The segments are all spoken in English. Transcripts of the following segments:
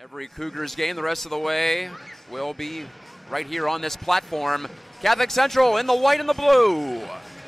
Every Cougars game the rest of the way will be right here on this platform. Catholic Central in the white and the blue.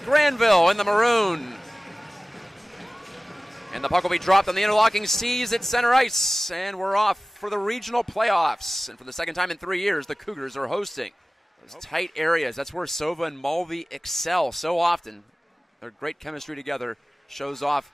Grandville in the maroon. And the puck will be dropped on the interlocking C's at center ice. And we're off for the regional playoffs. And for the second time in three years, the Cougars are hosting those tight areas. That's where Sova and Mulvey excel so often. Their great chemistry together shows off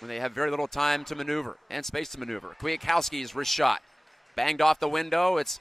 when they have very little time to maneuver and space to maneuver. Kwiatkowski's wrist shot banged off the window. It's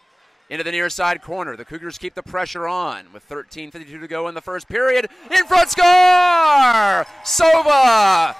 into the near side corner. The Cougars keep the pressure on with 13.52 to go in the first period. In front score! Sova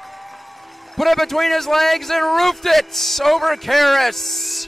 put it between his legs and roofed it over Karras.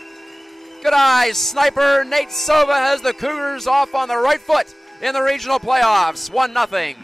Good eyes, sniper Nate Sova has the Cougars off on the right foot in the regional playoffs. 1 0.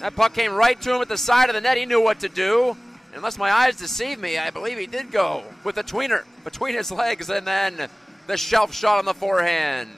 That puck came right to him at the side of the net. He knew what to do. Unless my eyes deceive me, I believe he did go with a tweener between his legs and then the shelf shot on the forehand.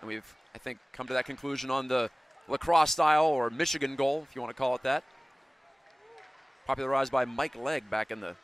And we've, I think, come to that conclusion on the lacrosse style or Michigan goal, if you want to call it that. Popularized by Mike Legg back in the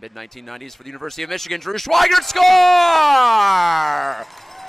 mid 1990s for the University of Michigan. Drew Schweigert score!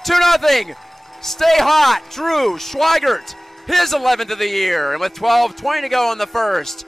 2 0. Stay hot. Drew Schweigert his 11th of the year. And with 12 20 to go in the first,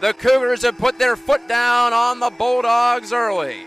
the Cougars have put their foot down on the Bulldogs early.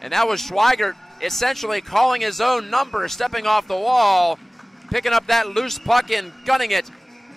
And that was Schweigert essentially calling his own number, stepping off the wall, picking up that loose puck and gunning it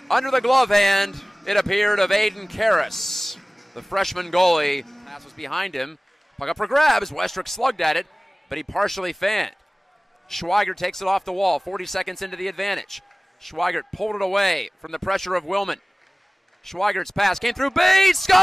under the glove hand, it appeared, of Aiden Karras. The freshman goalie. Pass was behind him. Puck up for grabs. Westrick slugged at it, but he partially fanned. Schweigert takes it off the wall, 40 seconds into the advantage. Schweigert pulled it away from the pressure of Willman. Schweigert's pass came through base, score!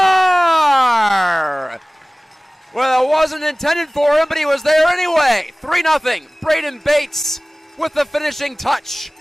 Well, it wasn't intended for him, but he was there anyway. 3 0. Braden Bates with the finishing touch.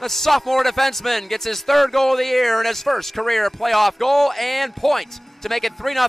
The sophomore defenseman gets his third goal of the year and his first career playoff goal and point to make it 3 0.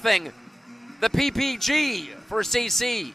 The PPG for CC.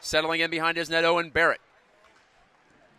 Settling in behind his net, Owen Barrett.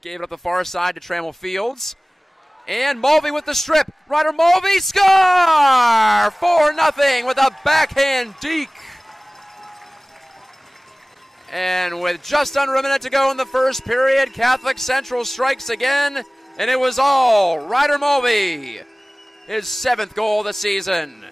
Gave it up the far side to Trammell Fields. And Mulvey with the strip. Ryder Mulvey score! 4 0 with a backhand deke. And with just under a minute to go in the first period, Catholic Central strikes again, and it was all Ryder Mulvey. His seventh goal of the season.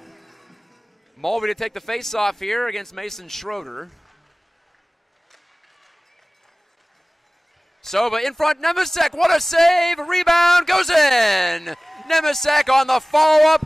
Mulvey to take the face-off here against Mason Schroeder. Sova in front, Nemecek, what a save! Rebound goes in! Nemecek on the follow-up,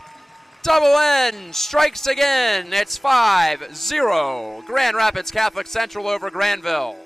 double N, strikes again. It's 5 0. Grand Rapids Catholic Central over Grandville.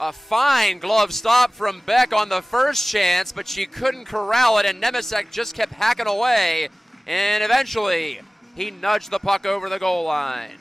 A fine glove stop from Beck on the first chance, but she couldn't corral it, and Nemecek just kept hacking away. And eventually, he nudged the puck over the goal line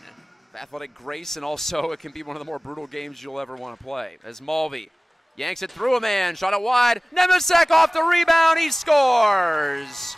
athletic grace, and also it can be one of the more brutal games you'll ever want to play. As Mulvey yanks it through a man, shot it wide. Nemecek off the rebound, he scores.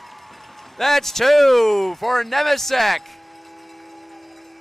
That's two for Nemecek.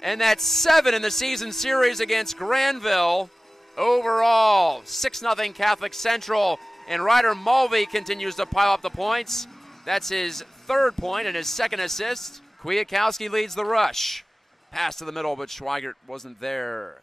And that's seven in the season series against Grandville. Overall, 6 0 Catholic Central. And Ryder Mulvey continues to pile up the points. That's his third point and his second assist. Kwiatkowski leads the rush. Pass to the middle, but Schweigert wasn't there.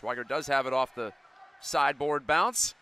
Schweigert does have it off the sideboard bounce.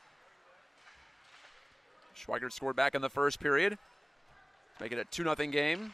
Schweigert scored back in the first period. Make it a 2 0 game.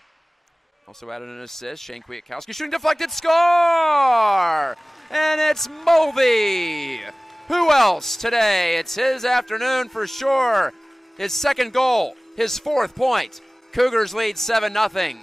Also added an assist. Shane Kwiatkowski shooting deflected, score! And it's Mulvey. Who else today? It's his afternoon for sure. His second goal, his fourth point. Cougars lead 7 0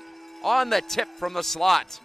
on the tip from the slot.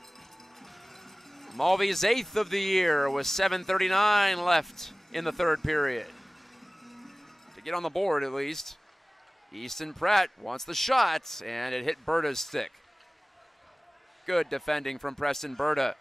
Mulvey's eighth of the year with 7.39 left in the third period. To get on the board at least, Easton Pratt wants the shot, and it hit Berta's stick. Good defending from Preston Berta.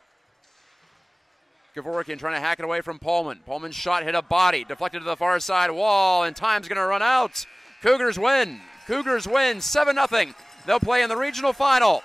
Kevorkian trying to hack it away from Pullman. Pullman's shot hit a body, deflected to the far side wall, and time's going to run out. Cougars win. Cougars win 7 0. They'll play in the regional final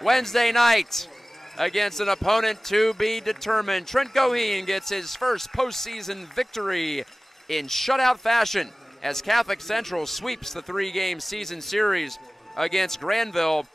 Wednesday night against an opponent to be determined. Trent Goheen gets his first postseason victory in shutout fashion as Catholic Central sweeps the three game season series against Grandville,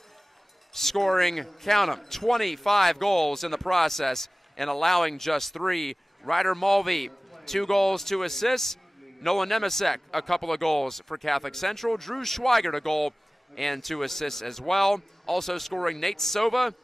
scoring, count 'em, 25 goals in the process and allowing just three. Ryder Mulvey, two goals, two assists. Nolan Nemecek, a couple of goals for Catholic Central. Drew Schweigert, a goal and two assists as well. Also scoring Nate Sova,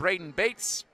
Braden Bates,